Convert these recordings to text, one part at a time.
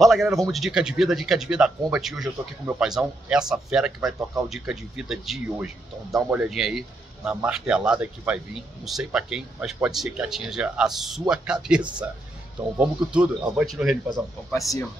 Fala galera, vamos de dica de vida, dica de vida combat. Hoje eu tô aqui com meu paizão, essa fera que vai tocar o dica de vida de hoje. Então dá uma olhadinha aí na martelada que vai vir. Não sei para quem, mas pode ser que atinja a sua cabeça. Então vamos com tudo. Avante no reino, paizão. Vamos pra cima.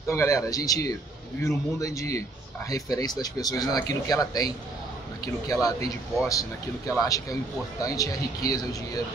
Então galera, a gente vive num mundo onde a referência das pessoas é naquilo que ela tem, naquilo que ela tem de posse, naquilo que ela acha que é o importante, é a riqueza, o dinheiro.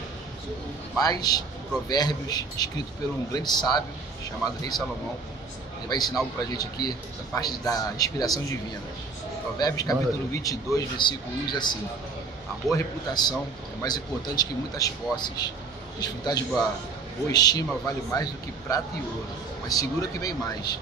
Mas Provérbios, escrito por um grande sábio chamado Rei Salomão, ele vai ensinar algo pra gente aqui, da parte da inspiração divina. Provérbios capítulo 22, versículo 1 diz assim: A boa reputação é mais importante que muitas posses. Desfrutar de boa, boa estima vale mais do que prata e ouro, mas segura que vem mais.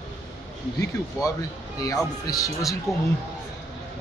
O rico e o pobre têm algo precioso em comum.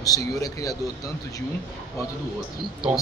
O Senhor é criador tanto de um quanto do outro. Toma.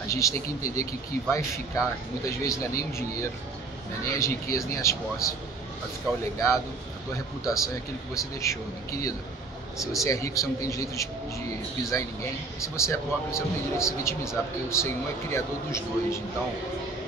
A gente tem que entender que que vai ficar, muitas vezes não é nem o dinheiro, não é nem as riquezas, nem as posses. Vai ficar o legado, a tua reputação é aquilo que você deixou. E, querido, se você é rico, você não tem direito de, de pisar em ninguém. E se você é pobre, você não tem direito de se vitimizar, porque o Senhor é criador dos dois. Então,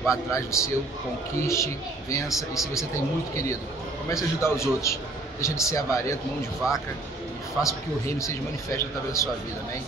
vá atrás do seu, conquiste, vença. E se você tem muito, querido, comece a ajudar os outros. Deixa de ser avarento, mão de vaca e faça com que o reino seja manifesto através da sua vida, amém?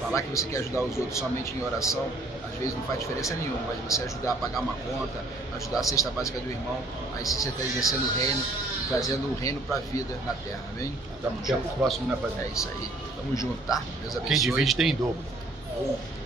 Falar que você quer ajudar os outros somente em oração, às vezes não faz diferença nenhuma, mas você ajudar a pagar uma conta, ajudar a cesta básica do irmão, aí sim você está exercendo o reino e trazendo o reino para a vida na terra, amém? Tamo Até o junto. próximo, né, paizão? É isso aí. Tamo junto, tá? Deus abençoe. Quem divide tem em dobro.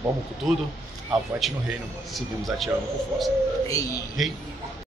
Vamos com tudo. Avante no reino. Seguimos atirando com força. Ei. Rei.